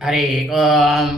हरि ओम्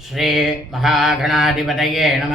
ஸ்ரீ மகாகணாதிபதையே நம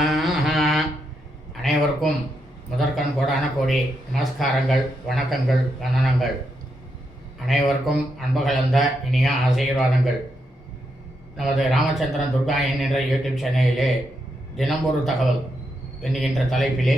அனைவருக்கும் முதற்கண் கோடான கோடி நமஸ்காரங்கள் வணக்கங்கள் வந்தனங்கள் அனைவருக்கும் அன்பு கலந்த இனிய ஆசீர்வாதங்கள் நமது ராமச்சந்திரன் துர்கா என் என்ற யூடியூப் சேனலிலே தினம் ஒரு தகவல் என்கின்ற தலைப்பிலே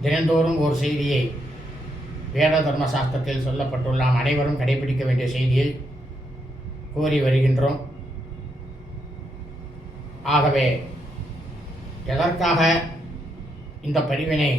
தினந்தோறும் ஒரு செய்தியை வேத தர்ம சாஸ்திரத்தில் சொல்லப்பட்டுள்ள நாம் அனைவரும் கடைபிடிக்க வேண்டிய செய்தியை கூறி வருகின்றோம். ஆகவே எதற்காக இந்த பதிவினை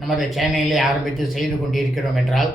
நமது சேனலிலே ஆரம்பித்து செய்து கொண்டிருக்கிறோம் என்றால்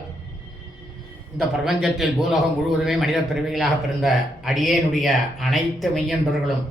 இந்த பிரபஞ்சத்தில் பூலோகம் முழுவதுமே மனித பிறவிகளாக பிறந்த அடியேனுடைய அனைத்து மெய்யன்பர்களும்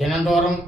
தினந்தோறும்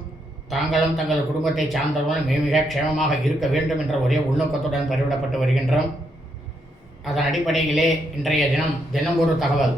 தாங்களும் தங்கள் குடும்பத்தை சார்ந்தவர்களும் மிக மிக க்ஷேமமாக இருக்க வேண்டும் என்ற ஒரே உள்நோக்கத்துடன் பரிவிடப்பட்டு வருகின்றோம். அதன் அடிப்படையிலே இன்றைய தினம் தினம் ஒரு தகவல்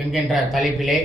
என்கின்ற தலைப்பிலே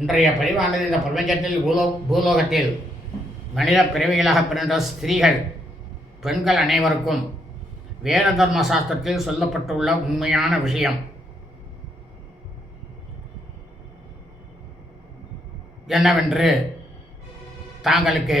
இன்றைய பதிவானது இந்த பிரபஞ்சத்தில் பூலோ பூலோகத்தில் மனித பிறவிகளாக பிறந்த ஸ்திரீகள் பெண்கள் அனைவருக்கும் வேத தர்ம சாஸ்திரத்தில் சொல்லப்பட்டுள்ள உண்மையான விஷயம். என்னவென்று தாங்களுக்கு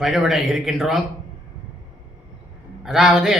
பழுவிட இருக்கின்றோம். அதாவது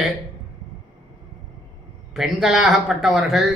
பெண்களாகப்பட்டவர்கள்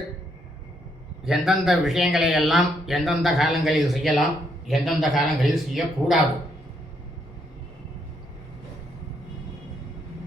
எந்தெந்த விஷயங்களை எல்லாம் எந்தெந்த காலங்களில் செய்யலாம் எந்தெந்த காலங்களில் செய்யக்கூடாது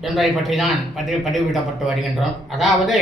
என்பதை பற்றி தான் பதிவு பதிவிடப்பட்டு வருகின்றோம். அதாவது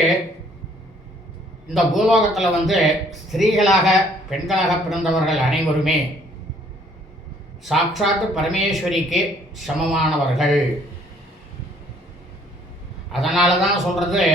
இந்த பூலோகத்தில் வந்து ஸ்திரீகளாக பெண்களாக பிறந்தவர்கள் அனைவருமே சாட்சாத்து பரமேஸ்வரிக்கு சமமானவர்கள். அதனால தான் சொல்கிறது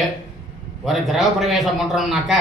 ஒரு கிரக பிரவேசம் பண்ணுறோம்னாக்கா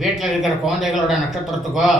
வீட்டில் இருக்கிற குழந்தைகளோட நட்சத்திரத்துக்கோ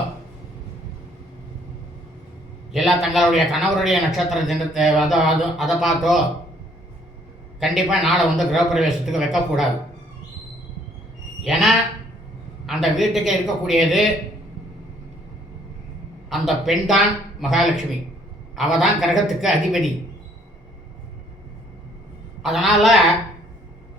இல்லை தங்களுடைய கணவருடைய நட்சத்திர தினத்தை அதை அது அதை பார்த்தோ கண்டிப்பாக நாளை வந்து கிரகப்பிரவேசத்துக்கு வைக்கக்கூடாது. ஏன்னா அந்த வீட்டுக்கு இருக்கக்கூடியது அந்த பெண் தான் மகாலட்சுமி. அவ தான் கிரகத்துக்கு அதிபதி. அதனால்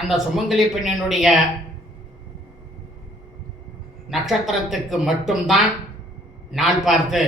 அந்த சுமங்கலி பெண்ணினுடைய நட்சத்திரத்துக்கு மட்டும்தான் நாள் பார்த்து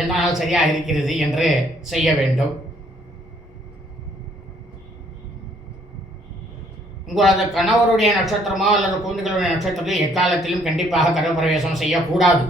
எந்த நாள் சரியாக இருக்கிறது என்று செய்ய வேண்டும். உங்களது கணவருடைய நட்சத்திரமோ அல்லது குழந்தைகளுடைய நட்சத்திரமோ எக்காலத்திலும் கண்டிப்பாக கருப்பிரவேசம் செய்யக்கூடாது.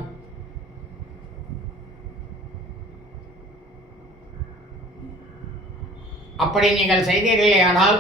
அப்படி நீங்கள் செய்தீர்களே ஆனால்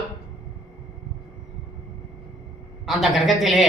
அந்த கிரகத்திலே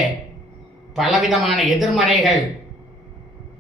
பலவிதமான எதிர்மறைகள்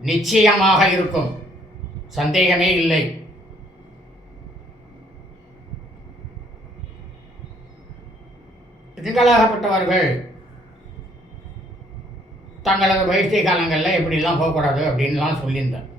நிச்சயமாக இருக்கும். சந்தேகமே இல்லை. பெண்களாகப்பட்டவர்கள் தங்களது வயசை காலங்களில் எப்படிலாம் போகக்கூடாது அப்படின்லாம் சொல்லியிருந்தேன்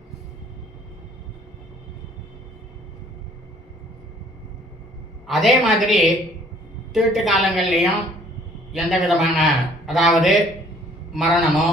அதே மாதிரி திருட்டு காலங்கள்லேயும் எந்த விதமான அதாவது மரணமோ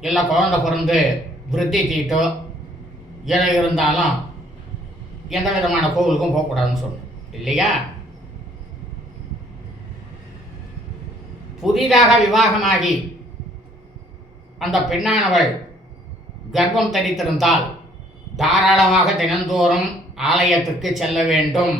இல்லை குழந்தை பிறந்து விருத்தி தீட்டோ எதை இருந்தாலும் எந்த விதமான கோவிலுக்கும் போகக்கூடாதுன்னு சொன்னோம் இல்லையா? புதிதாக விவாகமாகி அந்த பெண்ணானவள் கர்ப்பம் தரித்திருந்தால் தாராளமாக தினந்தோறும் ஆலயத்திற்கு செல்ல வேண்டும்.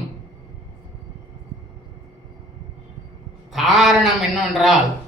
காரணம் என்னவென்றால்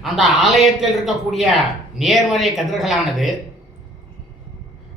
அந்த ஆலயத்தில் இருக்கக்கூடிய நேர்மறை கதிர்களானது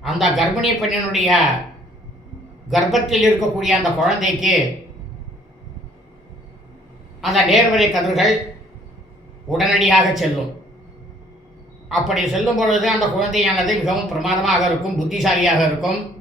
அந்த கர்ப்பிணி பெண்ணினுடைய கர்ப்பத்தில் இருக்கக்கூடிய அந்த குழந்தைக்கு அந்த நேர்மறை கதிர்கள் உடனடியாக செல்லும். அப்படி செல்லும் பொழுது அந்த குழந்தையானது மிகவும் பிரமாதமாக இருக்கும் புத்திசாலியாக இருக்கும்.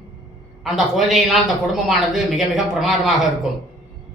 அந்த குழந்தையினால் அந்த குடும்பமானது மிக மிக பிரமாதமாக இருக்கும்.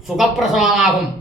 சுகப்பிரசவமாகும்.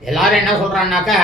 எல்லாரும் என்ன சொல்கிறான்னாக்கா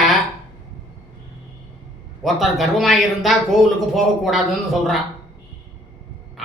ஒருத்தர் கர்ப்பமாக இருந்தால் கோவிலுக்கு போகக்கூடாதுன்னு சொல்கிறான்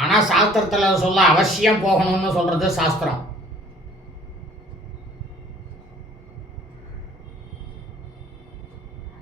ஆனால் சாஸ்திரத்தில் சொல்ல அவசியம் போகணும்னு சொல்கிறது சாஸ்திரம்.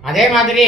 அதே மாதிரி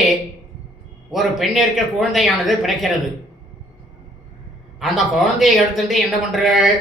ஒரு பெண்ணிற்கு குழந்தையானது பிறக்கிறது. அந்த குழந்தையை எடுத்துட்டு என்ன பண்ணுறீர்கள்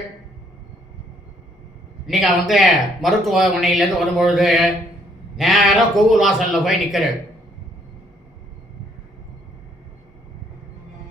நீங்கள் வந்து மருத்துவமனையிலேருந்து வரும்பொழுது நேராக கோவில் வாசலில் போய் நிற்கிறேன்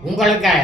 உங்களுக்கு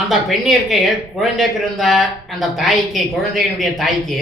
அந்த பெண்ணிற்கு குழந்தை பிறந்த அந்த தாய்க்கு குழந்தையினுடைய தாய்க்கு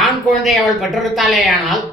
ஆண் குழந்தை அவள் பெற்றெடுத்தாலேயானால்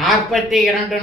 நாற்பத்தி இரண்டு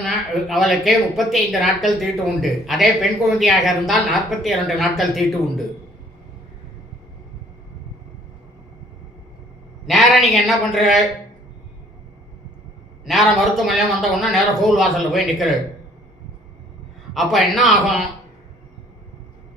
அவளுக்கு முப்பத்தி ஐந்து நாட்கள் தீட்டு உண்டு. அதே பெண் குழந்தையாக இருந்தால் நாற்பத்தி இரண்டு நாட்கள் தீட்டு உண்டு. நேரம் நீங்கள் என்ன பண்ணுற நேரம் மருத்துவமனையில் வந்த உடனே நேரம் கோவில் வாசலில் போய் நிற்கிறது அப்போ என்ன ஆகும்?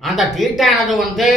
அந்த தீட்டானது வந்து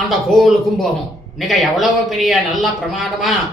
அந்த கோவிலுக்கும் போகும். நீங்கள் எவ்வளோ பெரிய நல்ல பிரமாதமாக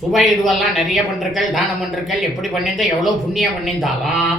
சுப இதுவெல்லாம் நிறைய பண்ணிருக்கள் தானம் பண்ணிருக்கள் எப்படி பண்ணியிருந்தால் எவ்வளோ புண்ணியம் பண்ணியிருந்தாலும்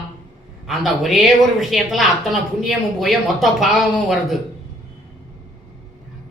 அந்த ஒரே ஒரு விஷயத்தில் அத்தனை புண்ணியமும் போய் மொத்த பாவமும் வருது.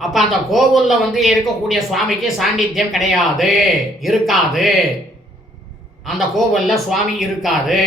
அப்போ அந்த கோவிலில் வந்து இருக்கக்கூடிய சுவாமிக்கு சாநித்தியம் கிடையாது இருக்காது. அந்த கோவிலில் சுவாமி இருக்காது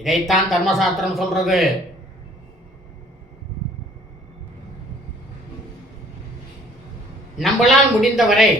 இதைத்தான் தர்மசாஸ்திரம் சொல்றது. நம்மளால் முடிந்தவரை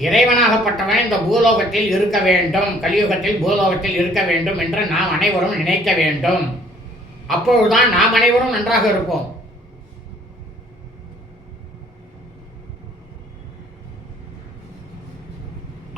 இறைவனாகப்பட்டவன் இந்த பூலோகத்தில் இருக்க வேண்டும் கலியுகத்தில் பூலோகத்தில் இருக்க வேண்டும் என்று நாம் அனைவரும் நினைக்க வேண்டும். அப்பொழுதுதான் நாம் அனைவரும் நன்றாக இருப்போம்.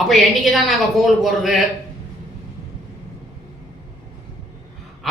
அப்போ என்றைக்கு தான் நாங்கள் கோவில் போகிறது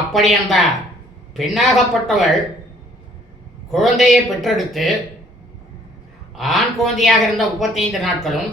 அப்படி அந்த பெண்ணாகப்பட்டவள் குழந்தையை பெற்றெடுத்து ஆண் குழந்தையாக இருந்த முப்பத்தைந்து நாட்களும்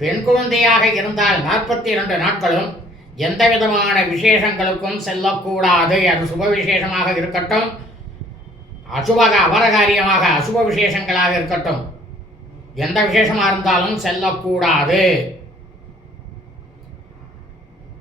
பெண் குழந்தையாக இருந்தால் நாற்பத்தி இரண்டு நாட்களும் எந்த விதமான விசேஷங்களுக்கும் செல்லக்கூடாது. அது சுப விசேஷமாக இருக்கட்டும். அசுபக அபரகாரியமாக அசுப விசேஷங்களாக இருக்கட்டும். எந்த விசேஷமாக இருந்தாலும் செல்லக்கூடாது.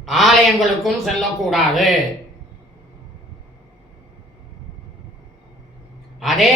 ஆலயங்களுக்கும் செல்லக்கூடாது. அதே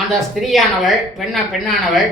அந்த ஸ்திரீயானவள் பெண்ண பெண்ணானவள்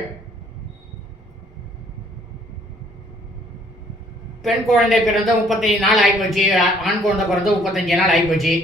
பெண் குழந்தை பிறந்து முப்பத்தஞ்சு நாள் ஆகிப்போச்சு ஆண் குழந்தை பிறந்து முப்பத்தஞ்சு நாள் ஆகிப்போச்சு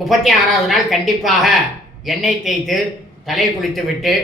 முப்பத்தி ஆறாவது நாள் கண்டிப்பாக எண்ணெய் தேய்த்து தலை குளித்து விட்டு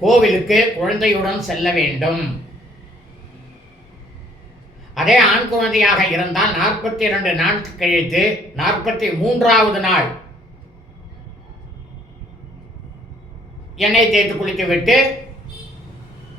கோவிலுக்கு குழந்தையுடன் செல்ல வேண்டும். அதே ஆண் குழந்தையாக இருந்தால் நாற்பத்தி இரண்டு நாட்கள் கழித்து நாற்பத்தி மூன்றாவது நாள் எண்ணெய் தேய்த்து குளித்து விட்டு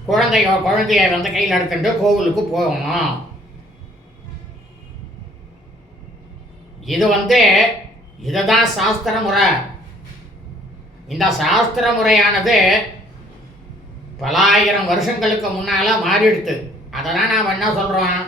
குழந்தைய குழந்தைய வந்து கையில் எடுத்துட்டு கோவிலுக்கு போகணும். இது வந்து இதுதான் சாஸ்திர முறை. இந்த சாஸ்திர முறையானது பல ஆயிரம் வருஷங்களுக்கு முன்னால் மாறிடுது அதெல்லாம் நாம் என்ன சொல்கிறோம்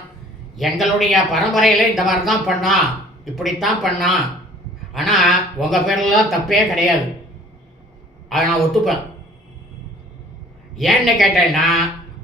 எங்களுடைய பரம்பரையில் இந்த மாதிரி தான் பண்ணோம் இப்படித்தான் பண்ணான். ஆனால் உங்கள் பேர்லாம் தப்பே கிடையாது. அதை நான் ஒத்துப்பேன். ஏன்னு கேட்டேன்னா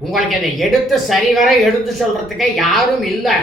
உங்களுக்கு இதை எடுத்து சரிவர எடுத்து சொல்றதுக்கு யாரும் இல்லை.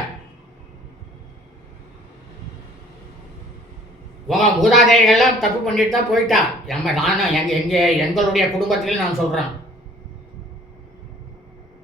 உங்க மூதாதையர்கள்லாம் தப்பு பண்ணிட்டு தான் போயிட்டா. நம்ம நானும் எங்க எங்க எங்களுடைய குடும்பத்திலையும் நான் சொல்றேன்.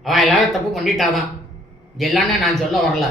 அவள் எல்லாரும் தப்பு பண்ணிட்டாதான். இல்லைன்னு நான் சொல்ல வரல.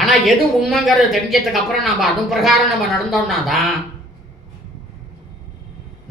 ஆனா எது உண்மைங்கிறது தெரிஞ்சதுக்கு அப்புறம் நம்ம அது பிரகாரம் நம்ம நடந்தோம்னா தான்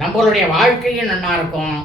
நம்மளுடைய வாழ்க்கையும் நல்லா இருக்கும்.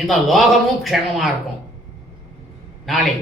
இந்த லோகமும் க்ஷேமமாக இருக்கும். நாளை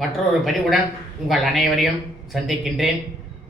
மற்றொரு பதிவுடன் உங்கள் அனைவரையும் சந்திக்கின்றேன்.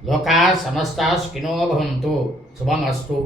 லோகா சமஸ்தா ஸ்கினோ சுபம் சுபமஸ்து.